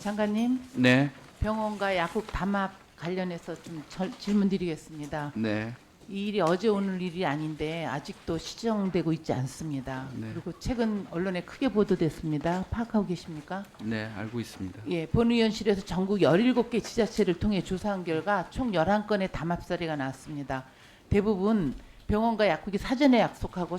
장관님, 네, 병원과 약국 담합 관련해서 좀 절- 질문드리겠습니다. 네, 이 일이 어제 오늘 일이 아닌데 아직도 시정되고 있지 않습니다. 네. 그리고 최근 언론에 크게 보도됐습니다. 파악하고 계십니까? 네, 알고 있습니다. 예, 본의원실에서 전국 17개 지자체를 통해 조사한 결과 총 11건의 담합 사례가 나왔습니다. 대부분 병원과 약국이 사전에 약속하고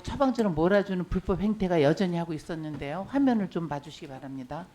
처방전을 몰아주는 불법 행태가 여전히 하고 있었는데요. 화면을 좀 봐주시기 바랍니다.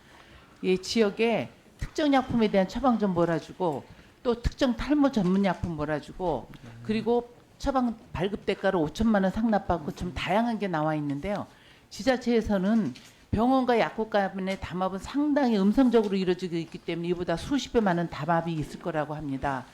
이 지역에 특정 약품에 대한 처방전 몰아주고 또 특정 탈모 전문 약품 몰아주고 그리고 처방 발급 대가로 5천만 원 상납받고 좀 다양한 게 나와 있는데요. 지자체에서는 병원과 약국 간의 담합은 상당히 음성적으로 이루어지고 있기 때문에 이보다 수십 배 많은 담합이 있을 거라고 합니다.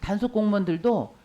단속 공무원들도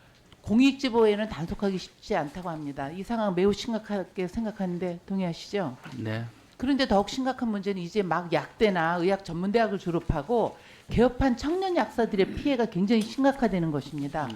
공익제보에는 단속하기 쉽지 않다고 합니다. 이 상황 매우 심각하게 생각하는데 동의하시죠? 네, 그런데 더욱 심각한 문제는 이제 막 약대나 의학 전문대학을 졸업하고 개업한 청년 약사들의 피해가 굉장히 심각화되는 것입니다.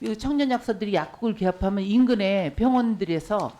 이 청년 약사들이 약국을 개업하면 인근의 병원들에서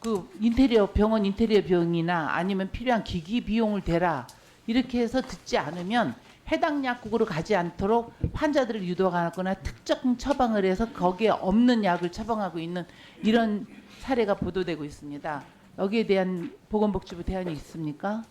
그 인테리어 병원 인테리어 비용이나 아니면 필요한 기기 비용을 대라 이렇게 해서 듣지 않으면 해당 약국으로 가지 않도록 환자들을 유도하거나 특정 처방을 해서 거기에 없는 약을 처방하고 있는 이런 사례가 보도되고 있습니다. 여기에 대한 보건복지부 대안이 있습니까?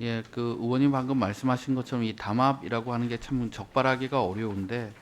예, 그 의원님 방금 말씀하신 것처럼 이 담합이라고 하는 게 참 적발하기가 어려운데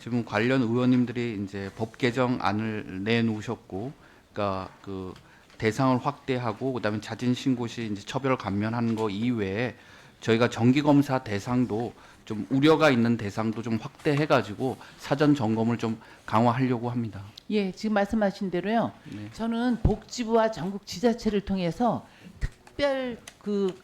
지금 관련 의원님들이 이제 법 개정안을 내놓으셨고, 그러니까 그 대상을 확대하고 그다음에 자진 신고 시 이제 처벌 감면하는 거 이외에 저희가 정기 검사 대상도 좀 우려가 있는 대상도 좀 확대해 가지고 사전 점검을 좀 강화하려고 합니다. 예, 지금 말씀하신 대로요. 네. 저는 복지부와 전국 지자체를 통해서 특별 그,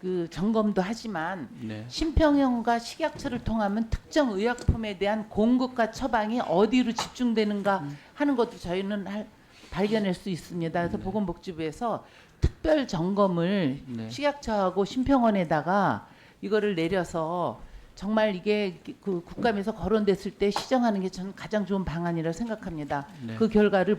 그 점검도 하지만 네, 심평형과 식약처를 통하면 특정 의약품에 대한 공급과 처방이 어디로 집중되는가 하는 것도 저희는 할, 발견할 수 있습니다. 그래서 보건복지부에서 특별 점검을 네. 식약처하고 심평원에다가 이거를 내려서 정말 이게 그 국감에서 거론됐을 때 시정하는 게 저는 가장 좋은 방안이라 생각합니다. 네. 그 결과를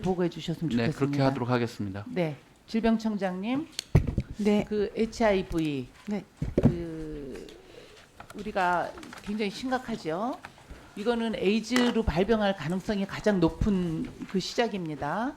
보고해 주셨으면 네, 좋겠습니다. 그렇게 하도록 하겠습니다. 네, 질병청장님, 네. 그 HIV, 네. 그 우리가 굉장히 심각하죠. 이거는 에이즈로 발병할 가능성이 가장 높은 그 시작입니다.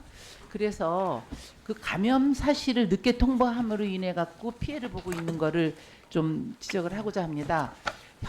그래서 그 감염 사실을 늦게 통보함으로 인해 갖고 피해를 보고 있는 거를 좀 지적을 하고자 합니다.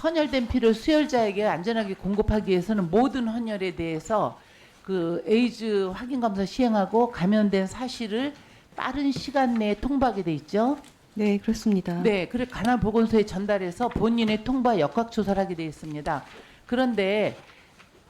헌혈된 피를 수혈자에게 안전하게 공급하기 위해서는 모든 헌혈에 대해서 그 에이즈 확인 검사 시행하고 감염된 사실을 빠른 시간 내에 통보하게 돼 있죠. 네, 그렇습니다. 네, 그래 관할 보건소에 전달해서 본인의 통보와 역학 조사를 하게 되어 있습니다. 그런데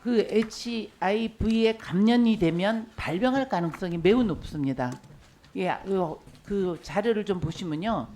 그 HIV에 감염이 되면 발병할 가능성이 매우 높습니다. 예, 요- 그 자료를 좀 보시면요.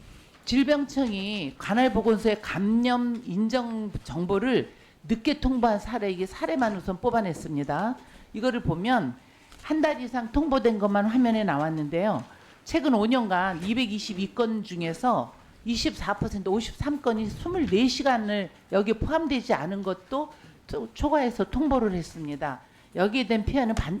질병청이 관할 보건소의 감염 인정 정보를 늦게 통보한 사례 이게 사례만 우선 뽑아냈습니다. 이거를 보면 한 달 이상 통보된 것만 화면에 나왔는데요. 최근 5년간 222건 중에서 24% 53건이 24시간을 여기에 포함되지 않은 것도 초- 초과해서 통보를 했습니다. 여기에 대한 피해는 반,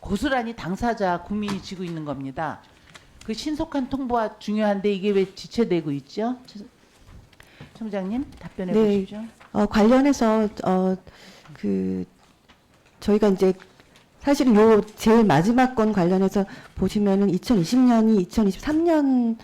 고스란히 당사자 국민이 지고 있는 겁니다. 그 신속한 통보가 중요한데 이게 왜 지체되고 있죠? 청- 청장님 답변해 네. 보십시오. 어, 관련해서 어, 그 저희가 이제 사실은 요 제일 마지막 건 관련해서 보시면은 2020년이 2023년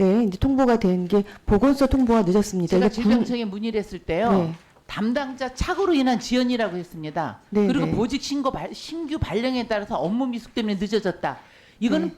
에 이제 통보가 된 게 보건소 통보가 늦었습니다. 제가 질병청에 문의를 했을 때요. 네. 담당자 착오로 인한 지연이라고 했습니다. 네, 그리고 네. 보직 신고 발- 신규 발령에 따라서 업무 미숙 때문에 늦어졌다. 이거는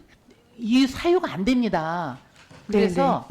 이 사유가 안 됩니다. 네, 그래서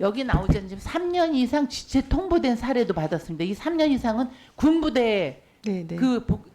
여기 나오지 않지만 3년 이상 지체 통보된 사례도 받았습니다. 이 3년 이상은 군부대에 네, 네. 그 복-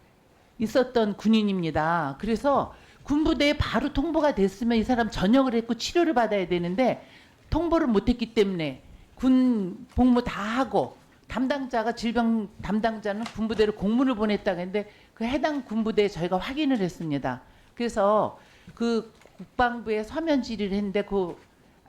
있었던 군인입니다. 그래서 군부대에 바로 통보가 됐으면 이 사람 전역을 했고 치료를 받아야 되는데 통보를 못했기 때문에 군 복무 다 하고 담당자가 질병 담당자는 군부대로 공문을 보냈다고 했는데 그 해당 군부대에 저희가 확인을 했습니다. 그래서 그 국방부에 서면 질의를 했는데 그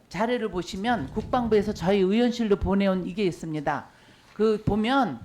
자료를 보시면 국방부에서 저희 의원실로 보내온 이게 있습니다. 그 보면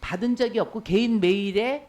받은 적이 없고 개인 메일에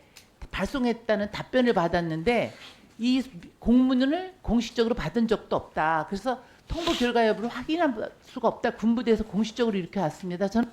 발송했다는 답변을 받았는데 이 공문을 공식적으로 받은 적도 없다. 그래서 통보 결과 여부를 확인할 수가 없다. 군부대에서 공식적으로 이렇게 왔습니다. 저는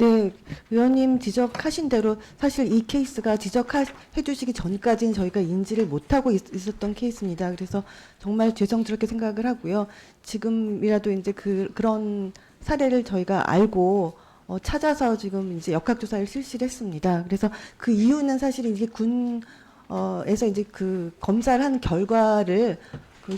네, 의원님 지적하신 대로 사실 이 케이스가 지적해 주시기 전까지는 저희가 인지를 못하고 있, 있었던 케이스입니다. 그래서 정말 죄송스럽게 생각을 하고요. 지금이라도 이제 그, 그런 사례를 저희가 알고 어, 찾아서 지금 이제 역학조사를 실시를 했습니다. 그래서 그 이유는 사실 이제 군, 어, 에서 이제 그 검사를 한 결과를 그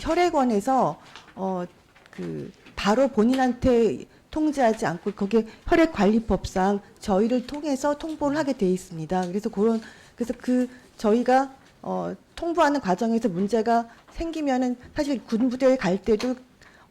혈액원에서 어, 그 바로 본인한테 통지하지 않고 거기에 혈액관리법상 저희를 통해서 통보를 하게 돼 있습니다. 그래서 그런 그래서 그 저희가 어, 통보하는 과정에서 문제가 생기면은 사실 군부대에 갈 때도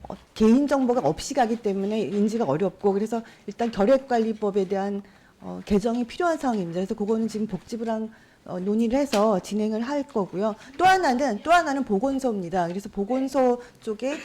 어, 개인 정보가 없이 가기 때문에 인지가 어렵고 그래서 일단 결핵관리법에 대한 어, 개정이 필요한 상황입니다. 그래서 그거는 지금 복지부랑 어, 논의를 해서 진행을 할 거고요. 또 하나는 또 하나는 보건소입니다. 그래서 보건소 쪽에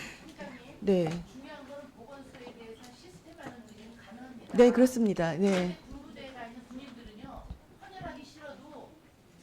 네. 중요한 거는 보건소에 대해서 시스템화는 의견 가능합니다. 네, 그렇습니다. 네. 군부대에 가 있는 군인들은요 헌혈하기 싫어도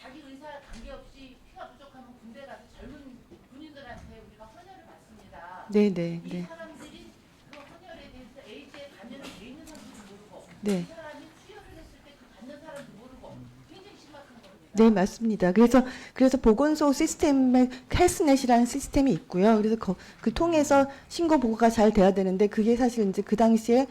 자기 의사 관계없이 피가 부족하면 군대 가서 젊은 군인들한테 우리가 헌혈을 받습니다. 네, 네, 이 네. 사람들이 그 헌혈에 대해서 에이즈에 감염이 돼 있는 사람도 모르고 네. 이 사람이 투여를 했을 때 그 받는 사람도 모르고 굉장히 심각한 겁니다. 네, 맞습니다. 그래서 그래서 보건소 시스템에 헬스넷이라는 시스템이 있고요. 그래서 거- 그 통해서 신고 보고가 잘 돼야 되는데 그게 사실 이제 그 당시에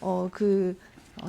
어그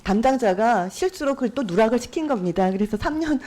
담당자가 실수로 그걸 또 누락을 시킨 겁니다. 그래서 3년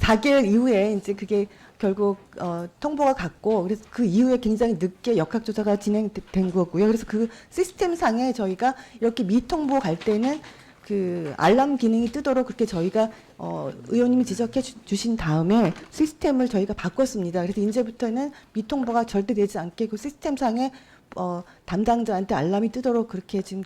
4개월 이후에 이제 그게 결국 어, 통보가 갔고 그래서 그 이후에 굉장히 늦게 역학조사가 진행된 거고요. 그래서 그 시스템 상에 저희가 이렇게 미통보 갈 때는 그 알람 기능이 뜨도록 그렇게 저희가 어, 의원님이 지적해 주, 주신 다음에 시스템을 저희가 바꿨습니다. 그래서 이제부터는 미통보가 절대 되지 않게 그 시스템 상에 어, 담당자한테 알람이 뜨도록 그렇게 지금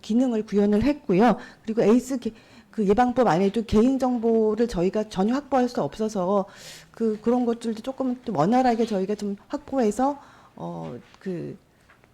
기능을 구현을 했고요. 그리고 에이스 게- 그 예방법 안에도 개인 정보를 저희가 전혀 확보할 수 없어서 그 그런 것들도 조금 좀 원활하게 저희가 좀 확보해서 어그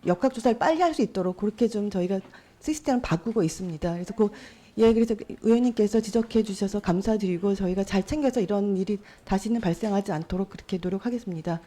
역학 조사를 빨리 할 수 있도록 그렇게 좀 저희가 시스템을 바꾸고 있습니다. 그래서 그 예, 그래서 의원님께서 지적해 주셔서 감사드리고 저희가 잘 챙겨서 이런 일이 다시는 발생하지 않도록 그렇게 노력하겠습니다.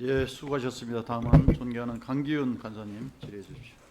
예, 수고하셨습니다. 다음은 존경하는 강기훈 간사님 질의해 주십시오.